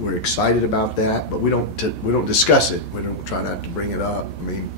we're excited about that, but we don't we don't discuss it. We don't try not to bring it up. I mean,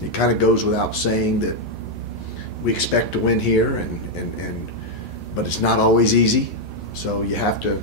it kind of goes without saying that we expect to win here, and, and, and but it's not always easy. So you have to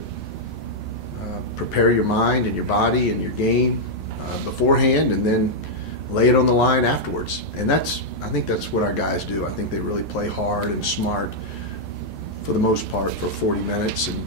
uh, prepare your mind and your body and your game uh, beforehand, and then lay it on the line afterwards. And that's I think that's what our guys do. I think they really play hard and smart for the most part for 40 minutes, and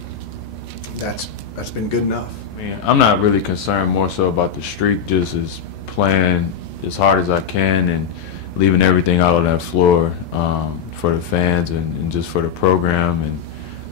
that's that's been good enough. I mean, I'm not really concerned more so about the streak, just as playing as hard as I can and leaving everything out on that floor um, for the fans and, and, just for the program. And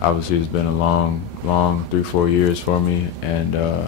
obviously, it's been a long, long three, four years for me, and uh,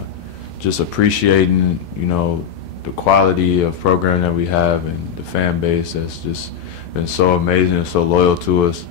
just appreciating, you know, the quality of program that we have and the fan base that's just been so amazing and so loyal to us.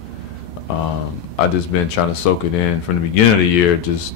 Um, I just been trying to soak it in from the beginning of the year, just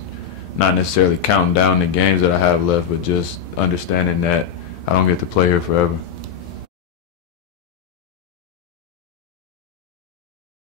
not necessarily counting down the games that I have left, but just understanding that I don't get to play here forever.